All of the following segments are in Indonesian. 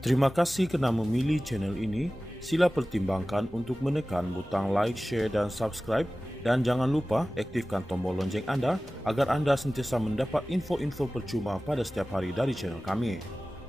Terima kasih kerana memilih channel ini. Sila pertimbangkan untuk menekan butang like, share dan subscribe dan jangan lupa aktifkan tombol lonceng anda agar anda sentiasa mendapat info-info percuma pada setiap hari dari channel kami.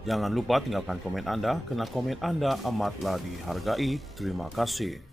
Jangan lupa tinggalkan komen anda kerana komen anda amatlah dihargai. Terima kasih.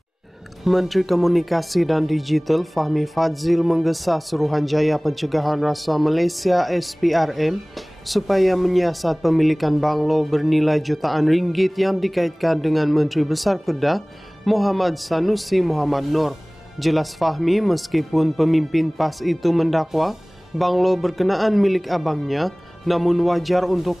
Menteri Komunikasi dan Digital Fahmi Fadzil menggesa Suruhanjaya Pencegahan Rasuah Malaysia SPRM supaya menyiasat pemilikan banglo bernilai jutaan ringgit yang dikaitkan dengan Menteri Besar Kedah Muhammad Sanusi Muhammad Nur. Jelas Fahmi meskipun pemimpin PAS itu mendakwa banglo berkenaan milik abangnya, namun wajar untuk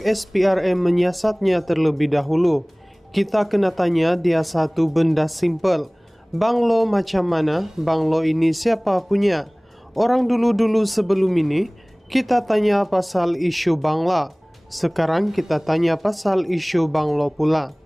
SPRM menyiasatnya terlebih dahulu. Kita kena tanya dia satu benda simple. Banglo macam mana? Banglo ini siapa punya? Orang dulu-dulu sebelum ini, kita tanya pasal isu Bangla. Sekarang kita tanya pasal isu Banglo pula.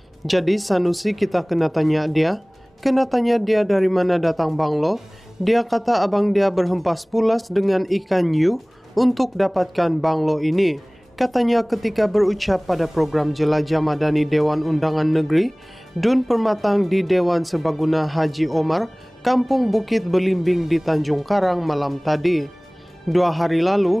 Jadi Sanusi kita kena tanya dia, kena tanya dia dari mana datang Banglo. Dia kata abang dia berhempas pulas dengan ikan yu untuk dapatkan Banglo ini. Katanya ketika berucap pada program Jelajah Madani Dewan Undangan Negeri, Dun Permatang di Dewan Sebaguna Haji Omar, Kampung Bukit Belimbing di Tanjung Karang malam tadi. Dua hari lalu,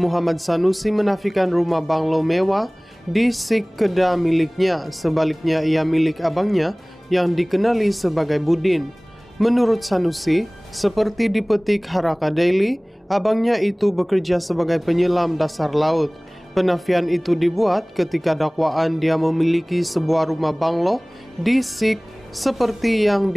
Muhammad Sanusi menafikan rumah banglo mewah di Sik Kedah miliknya, sebaliknya ia milik abangnya yang dikenali sebagai Budin. Menurut Sanusi, seperti dipetik Haraka Daily, abangnya itu bekerja sebagai penyelam dasar laut. Penafian itu dibuat ketika dakwaan dia memiliki sebuah rumah banglo di Sik seperti yang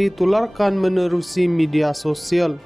ditularkan menerusi media sosial.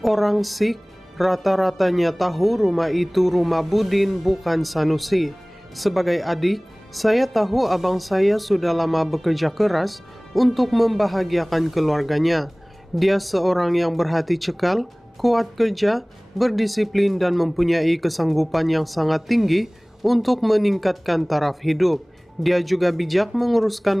Orang Sikh Rata-ratanya tahu rumah itu rumah Budin bukan Sanusi. Sebagai adik, saya tahu abang saya sudah lama bekerja keras untuk membahagiakan keluarganya. Dia seorang yang berhati cekal, kuat kerja, berdisiplin dan mempunyai kesanggupan yang sangat tinggi untuk meningkatkan taraf hidup. Dia juga bijak menguruskan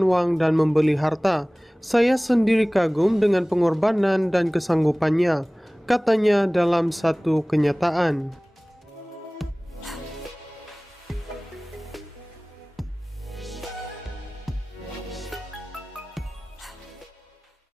uang dan membeli harta. Saya sendiri kagum dengan pengorbanan dan kesanggupannya katanya dalam satu kenyataan.